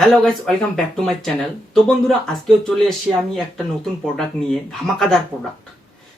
Hello guys welcome back to my channel তো বন্ধুরা, আজকেও চলে এসেছি আমি একটা নতুন প্রোডাক্ট নিয়ে, ধামাকাদার প্রোডাক্ট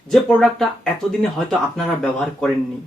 যে প্রোডাক্টটা এতদিনে হয়তো আপনারা ব্যবহার করেননি।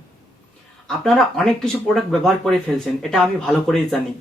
আপনারা অনেক কিছু প্রোডাক্ট ব্যবহার করে ফেলছেন, এটা আমি ভালো করেই জানি।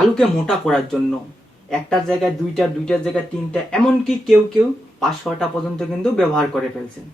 আলুকে মোটা করার জন্য, একটার জায়গায় দুইটা, দুইটার জায়গায় তিনটা, এমনকি কেউ কেউ পাঁচ, ছয়টা পর্যন্ত কিন্তু ব্যবহার করে ফেলছেন।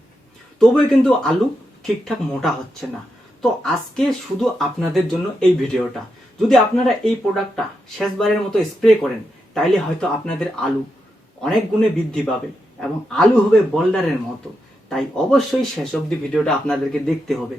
তবুও কিন্তু আলু ঠিকঠাক মোটা হচ্ছে না। তো আজকে শুধু আপনাদের জন্য এই ভিডিওটা। যদি আপনারা এই প্রোডাক্টটা শেষবারের মতো স্প্রে করেন, তাইলে হয়তো আপনাদের আলু অনেক গুণে বৃদ্ধি পাবে এবং আলু হবে বোল্ডারের মতো। তাই অবশ্যই শেষ অবধি ভিডিওটা আপনাদেরকে দেখতে হবে।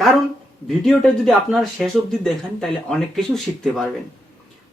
কারণ ভিডিওটা যদি আপনারা শেষ অবধি দেখেন তাহলে অনেক কিছু শিখতে পারবেন।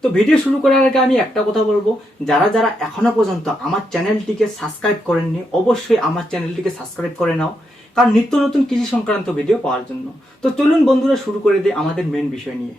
তো ভিডিও শুরু করার আগে আমি একটা কথা বলব। যারা যারা এখনও পর্যন্ত আমার চ্যানেলটিকে সাবস্ক্রাইব করেননি, অবশ্যই আমার চ্যানেলটিকে সাবস্ক্রাইব করে নাও। কারণ নিত্য নতুন কৃষি সংক্রান্ত ভিডিও পাওয়ার জন্য। তো চলুন বন্ধুরা শুরু করে দিই আমাদের মেন বিষয় নিয়ে।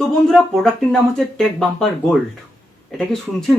তো বন্ধুরা প্রোডাক্টটির নাম হচ্ছে টেক বাম্পার গোল্ড এটা কি শুনছেন?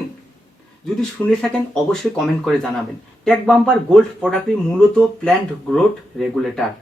যদি শুনে থাকেন, অবশ্যই কমেন্ট করে জানাবেন। টেক বাম্পার গোল্ড প্রোডাক্টটি মূলত প্ল্যান্ট গ্রোথ রেগুলেটর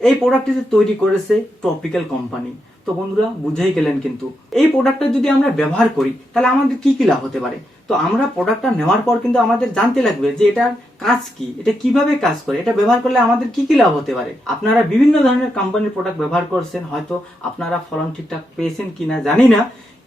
এই প্রোডাক্টটি তৈরি করেছে ট্রপিক্যাল কোম্পানি তো বন্ধুরা, বুঝেই গেলেন কিন্তু। এই প্রোডাক্টটা যদি আমরা ব্যবহার করি, তাহলে আমাদের কি কি লাভ হতে পারে? তো আমরা প্রোডাক্টটা নেওয়ার পর কিন্তু আমাদের জানতে লাগবে যে এটার কাজ কি, এটা কীভাবে কাজ করে, এটা ব্যবহার করলে আমাদের কি কি লাভ হতে পারে। আপনারা বিভিন্ন ধরনের কোম্পানির প্রোডাক্ট ব্যবহার করছেন, হয়তো আপনারা ফলন ঠিকঠাক পেয়েছেন কিনা জানি না,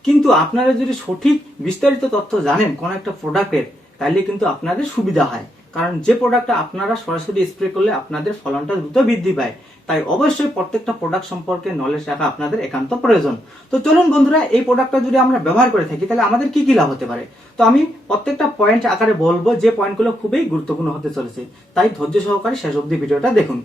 কিন্তু আপনারা যদি সঠিক বিস্তারিত তথ্য জানেন কোন একটা প্রোডাক্টের তাহলে কিন্তু আপনাদের সুবিধা হয়। কারণ যে প্রোডাক্টটা আপনারা সরাসরি স্প্রে করলে আপনাদের ফলনটা দ্রুত বৃদ্ধি পায়। তাই অবশ্যই প্রত্যেকটা প্রোডাক্ট সম্পর্কে নলেজ রাখা আপনাদের একান্ত প্রয়োজন। তো চলুন বন্ধুরা, এই প্রোডাক্টটা যদি আমরা ব্যবহার করে থাকি, তাহলে আমাদের কি কি লাভ হতে পারে? তো আমি প্রত্যেকটা পয়েন্ট আকারে বলব যে পয়েন্টগুলো খুবই গুরুত্বপূর্ণ হতে চলেছে। তাই ধৈর্য সহকারে শেষ অবধি ভিডিওটা দেখুন।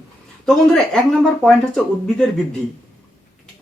তো বন্ধুরা, এক নম্বর পয়েন্ট হচ্ছে উদ্ভিদের বৃদ্ধি।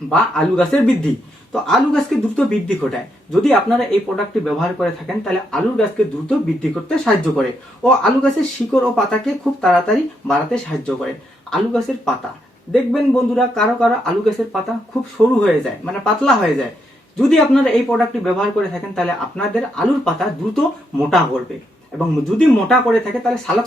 বা আলু গাছের বৃদ্ধি। তো আলু গাছকে দ্রুত বৃদ্ধি ঘটায়। যদি আপনারা এই প্রোডাক্টটি ব্যবহার করে থাকেন, তাহলে আলুর গাছকে দ্রুত বৃদ্ধি করতে সাহায্য করে ও আলু গাছের শিকড় ও পাতাকে খুব তাড়াতাড়ি বাড়াতে সাহায্য করে। আলু গাছের পাতা। দেখবেন বন্ধুরা, কারও কারও আলু গাছের পাতা খুব সরু হয়ে যায় মানে পাতলা হয়ে যায়। যদি আপনারা এই প্রোডাক্টটি ব্যবহার করে থাকেন, তাহলে আপনাদের আলুর পাতা দ্রুত মোটা করবে এবং যদি মোটা করে থাকে, তাহলে সালোক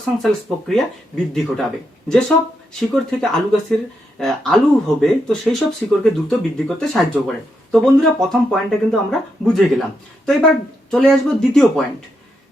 সংশ্লেষ প্রক্রিয়া বৃদ্ধি ঘটাবে। যেসব শিকড় থেকে আলু গাছের আলু হবে, তো সেই সব শিকড়কে দ্রুত বৃদ্ধি করতে সাহায্য করে। তো বন্ধুরা, প্রথম পয়েন্টটা কিন্তু আমরা বুঝে গেলাম। তো এবার চলে আসব দ্বিতীয় পয়েন্ট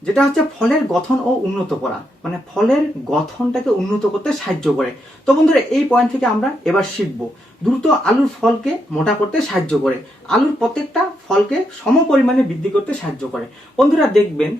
যেটা হচ্ছে ফলের গঠন ও উন্নত করা। মানে ফলের গঠনটাকে উন্নত করতে সাহায্য করে। তো বন্ধুরা, এই পয়েন্ট থেকে আমরা এবার শিখব। দ্রুত আলুর ফলকে মোটা করতে সাহায্য করে। আলুর প্রত্যেকটা ফলকে সম পরিমাণে বৃদ্ধি করতে সাহায্য করে। বন্ধুরা, দেখবেন,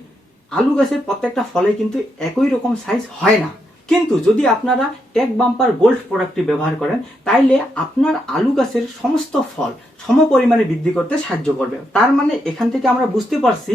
আলু গাছের প্রত্যেকটা ফলে কিন্তু একই রকম সাইজ হয় না। কিন্তু যদি আপনারা টেক বাম্পার গোল্ড প্রোডাক্টটি ব্যবহার করেন, তাইলে আপনার আলু গাছের সমস্ত ফল সম পরিমাণে বৃদ্ধি করতে সাহায্য করবে। তার মানে এখান থেকে আমরা বুঝতে পারছি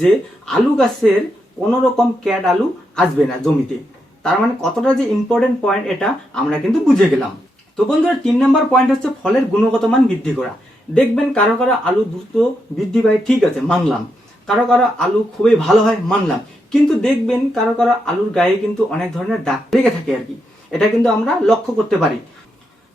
যে আলু গাছের কোনো রকম ক্যাড আলু আসবে না জমিতে। তার মানে কতটা যে ইম্পর্টেন্ট পয়েন্ট এটা আমরা কিন্তু বুঝে গেলাম। তো বন্ধুরা, তিন নম্বর পয়েন্ট হচ্ছে ফলের গুণগত মান বৃদ্ধি করা। দেখবেন কারও কারও আলু দ্রুত বৃদ্ধি পায়, ঠিক আছে, মানলাম। কারও কারও আলু খুবই ভালো হয় মানলাম কিন্তু দেখবেন কারও কারও আলুর গায়ে কিন্তু অনেক ধরনের দাগ লেগে থাকে আর কি। এটা কিন্তু আমরা লক্ষ্য করতে পারি।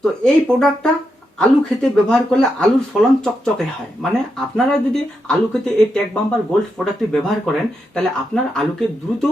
তো এই প্রোডাক্টটা আলু খেতে ব্যবহার করলে আলুর ফলন চকচকে হয়। মানে আপনারা যদি আলু খেতে এই ট্যাক বাম্পার গোল্ড প্রোডাক্টটি ব্যবহার করেন, তাহলে আপনার আলুকে দ্রুত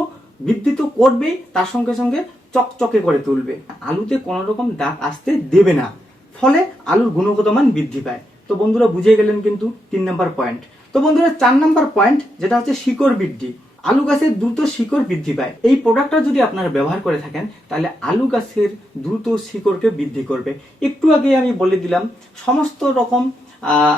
বৃদ্ধি তো করবেই, তার সঙ্গে সঙ্গে চকচকে করে তুলবে। আলুতে কোনো রকম দাগ আসতে দেবে না। ফলে আলুর গুণগত মান বৃদ্ধি পায়। তো বন্ধুরা বুঝে গেলেন কিন্তু তিন নম্বর পয়েন্ট তো বন্ধুরা, চার নম্বর পয়েন্ট যেটা হচ্ছে শিকড় বৃদ্ধি। আলু গাছের দ্রুত শিকড় বৃদ্ধি পায়। এই প্রোডাক্টটা যদি আপনারা ব্যবহার করে থাকেন, তাহলে আলু গাছের দ্রুত শিকড়কে বৃদ্ধি করবে। একটু আগে আমি বলে দিলাম, সমস্ত রকম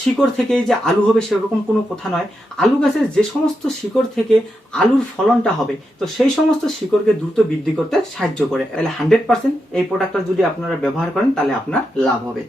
শিকড় থেকে যে আলু হবে সেরকম কোনো কথা নয়। আলু গাছের যে সমস্ত শিকড় থেকে আলুর ফলনটা হবে, তো সেই সমস্ত শিকড়কে দ্রুত বৃদ্ধি করতে সাহায্য করে। তাহলে হান্ড্রেড পার্সেন্ট এই প্রোডাক্টটা যদি আপনারা ব্যবহার করেন, তাহলে আপনার লাভ হবে।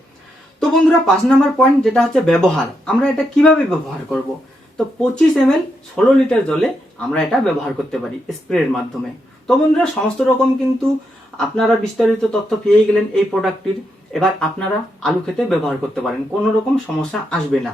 তো বন্ধুরা, পাঁচ নাম্বার পয়েন্ট যেটা হচ্ছে ব্যবহার। আমরা এটা কীভাবে ব্যবহার করব? তো পঁচিশ এম এল ষোলো লিটার জলে আমরা এটা ব্যবহার করতে পারি স্প্রের মাধ্যমে। তো বন্ধুরা, সমস্ত রকম কিন্তু আপনারা বিস্তারিত তথ্য পেয়ে গেলেন এই প্রোডাক্টটির এবার আপনারা আলু খেতে ব্যবহার করতে পারেন, কোনো রকম সমস্যা আসবে না।